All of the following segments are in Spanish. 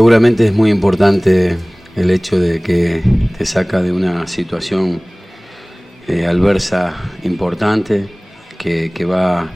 Seguramente es muy importante el hecho de que te saca de una situación eh, adversa importante que, va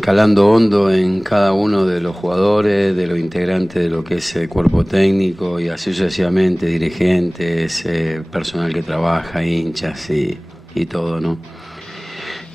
calando hondo en cada uno de los jugadores, de los integrantes de lo que es el cuerpo técnico y así sucesivamente, dirigentes, eh, personal que trabaja, hinchas y, y todo, ¿no?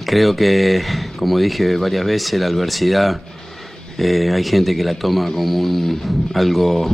Creo que, como dije varias veces, la adversidad eh, hay gente que la toma como un, algo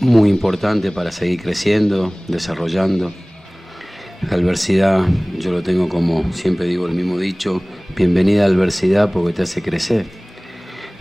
muy importante para seguir creciendo, desarrollando. La adversidad, yo lo tengo como siempre digo el mismo dicho, bienvenida a la adversidad porque te hace crecer.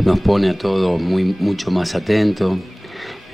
Nos pone a todos muy, mucho más atentos,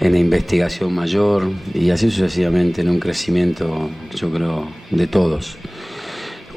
en la investigación mayor y así sucesivamente en un crecimiento, yo creo, de todos.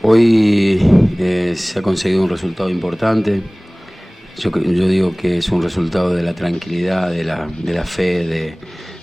Hoy eh, se ha conseguido un resultado importante. Yo, digo que es un resultado de la tranquilidad, de la, fe,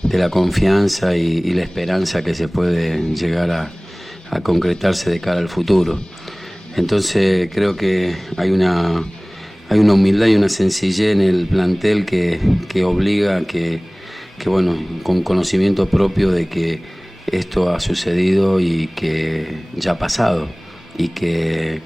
de, la confianza y, la esperanza que se puede llegar a, concretarse de cara al futuro. Entonces creo que hay una, hay una humildad y una sencillez en el plantel que, obliga que, que, bueno, con conocimiento propio de que esto ha sucedido y que ya ha pasado y que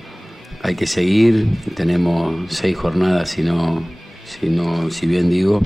hay que seguir. Tenemos seis jornadas, si, no, si, no, si bien digo,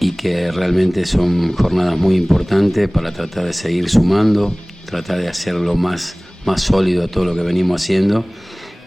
y que realmente son jornadas muy importantes para tratar de seguir sumando, tratar de hacerlo más, más sólido a todo lo que venimos haciendo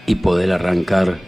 y poder arrancar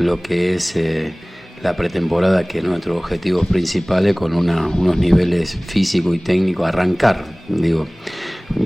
lo que es eh, la pretemporada, que es nuestro objetivo principal, con una, unos niveles físicos y técnicos, arrancar, digo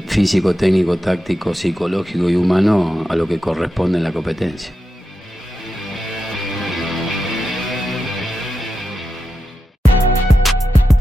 físico, técnico, táctico, psicológico y humano a lo que corresponde en la competencia.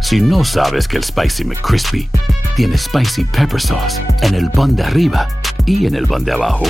Si no sabes que el Spicy McCrispy tiene Spicy Pepper Sauce en el pan de arriba y en el pan de abajo,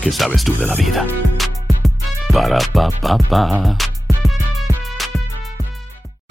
¿qué sabes tú de la vida? Para, pa, pa, pa.